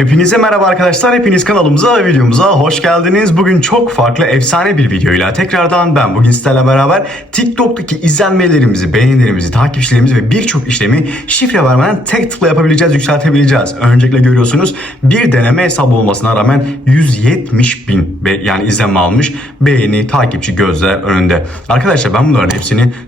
Hepinize merhaba arkadaşlar. Hepiniz kanalımıza ve videomuza hoş geldiniz. Bugün çok farklı efsane bir videoyla tekrardan ben bugün sizlerle beraber TikTok'taki izlenmelerimizi, beğenilerimizi, takipçilerimizi ve birçok işlemi şifre vermeden tek tıkla yapabileceğiz, yükseltebileceğiz. Öncelikle görüyorsunuz bir deneme hesabı olmasına rağmen 170 bin yani izlenme almış. Beğeni, takipçi gözler önünde. Arkadaşlar ben bunların hepsini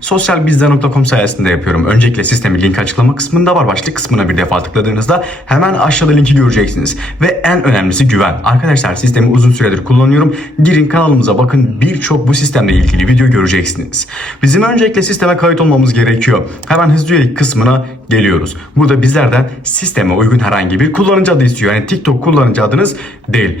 sosyalbizden.com sayesinde yapıyorum. Öncelikle sistemin link açıklama kısmında var. Başlık kısmına bir defa tıkladığınızda hemen aşağıda linki göreceksiniz. Ve en önemlisi güven. Arkadaşlar sistemi uzun süredir kullanıyorum. Girin kanalımıza bakın birçok bu sistemle ilgili video göreceksiniz. Bizim öncelikle sisteme kayıt olmamız gerekiyor. Hemen hızlı üyelik kısmına geliyoruz. Burada bizlerden sisteme uygun herhangi bir kullanıcı adı istiyor. Yani TikTok kullanıcı adınız değil.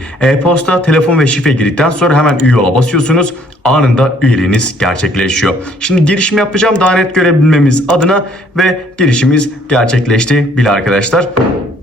E-posta, telefon ve şifre girdikten sonra hemen üye ola basıyorsunuz. Anında üyeliğiniz gerçekleşiyor. Şimdi girişimi yapacağım daha net görebilmemiz adına ve girişimiz gerçekleşti bile arkadaşlar.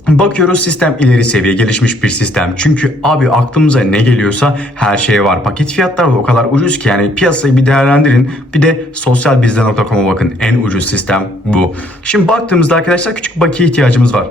Bakıyoruz sistem ileri seviye gelişmiş bir sistem. Çünkü abi aklımıza ne geliyorsa her şey var. Paket fiyatları da o kadar ucuz ki yani piyasayı bir değerlendirin. Bir de sosyalbizden.com'a bakın. En ucuz sistem bu. Şimdi baktığımızda arkadaşlar küçük bakiye ihtiyacımız var.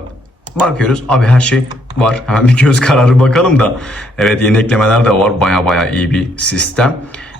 Bakıyoruz abi her şey var. Hemen bir göz kararı bakalım da. Evet yeni eklemeler de var. Baya baya iyi bir sistem.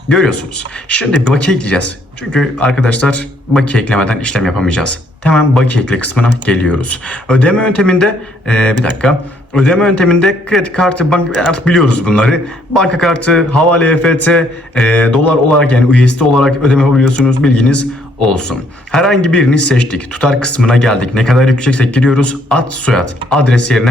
Görüyorsunuz. Şimdi bir bakiye ekleyeceğiz. Çünkü arkadaşlar bakiye eklemeden işlem yapamayacağız. Hemen bakiye ekle kısmına geliyoruz. Ödeme yönteminde eee, bir dakika. Ödeme yönteminde kredi kartı, bank artık biliyoruz bunları. Banka kartı, havale EFT, eee, dolar olarak yani USD olarak ödeme yapabiliyorsunuz. Bilginiz olsun. Herhangi birini seçtik. Tutar kısmına geldik. Ne kadar yükseksek giriyoruz. Ad, soyad, adres yerine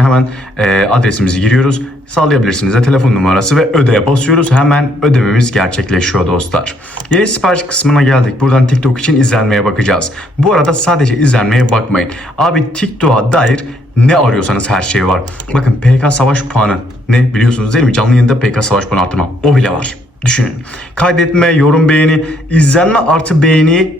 hemen eee, adresimizi giriyoruz. Sağlayabilirsiniz de telefon numarası ve ödeye basıyoruz. Hemen ödememiz gerçekleşiyor dostlar. Yeni sipariş kısmına geldik. Buradan TikTok için izlenmeye bakacağız. Bu arada sadece izlenmeye bakmayın. Abi TikTok'a dair ne arıyorsanız her şey var. Bakın PK savaş puanı ne biliyorsunuz değil mi? Canlı yayında PK savaş puanı arttırma. O bile var. Düşünün. Kaydetme, yorum beğeni, izlenme artı beğeni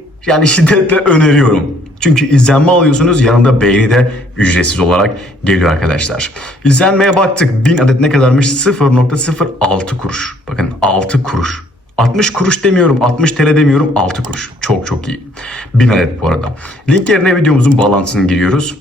yani şiddetle öneriyorum. Çünkü izlenme alıyorsunuz yanında beğeni de ücretsiz olarak geliyor arkadaşlar. İzlenmeye baktık. 1000 adet ne kadarmış? 0.06 kuruş. Bakın 6 kuruş. 60 kuruş demiyorum, 60 TL demiyorum, 6 kuruş. Çok çok iyi. 1000 adet bu arada. Link yerine videomuzun bağlantısını giriyoruz.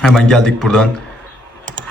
Hemen geldik buradan.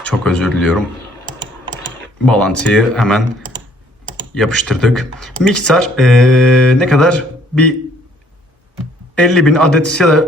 Çok özür diliyorum. Bağlantıyı hemen yapıştırdık. Miktar eee, ne kadar? Bir 50 bin adet ya da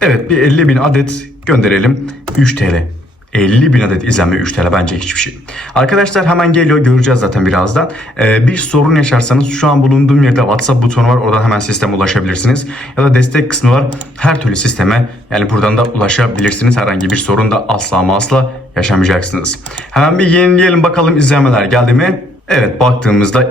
evet bir 50 bin adet gönderelim. 3 TL. 50 bin adet izlenme 3 TL bence hiçbir şey. Arkadaşlar hemen geliyor göreceğiz zaten birazdan. Ee, bir sorun yaşarsanız şu an bulunduğum yerde WhatsApp butonu var. Oradan hemen sisteme ulaşabilirsiniz. Ya da destek kısmı var. Her türlü sisteme yani buradan da ulaşabilirsiniz. Herhangi bir sorun da asla ama asla yaşamayacaksınız. Hemen bir yenileyelim bakalım izlenmeler geldi mi? Evet baktığımızda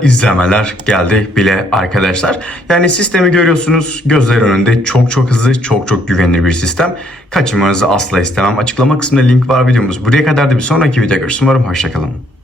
izlemeler geldi bile arkadaşlar. Yani sistemi görüyorsunuz gözler önünde çok çok hızlı çok çok güvenilir bir sistem. Kaçırmanızı asla istemem. Açıklama kısmında link var videomuz. Buraya kadar da bir sonraki video görüşürüz. Umarım hoşçakalın.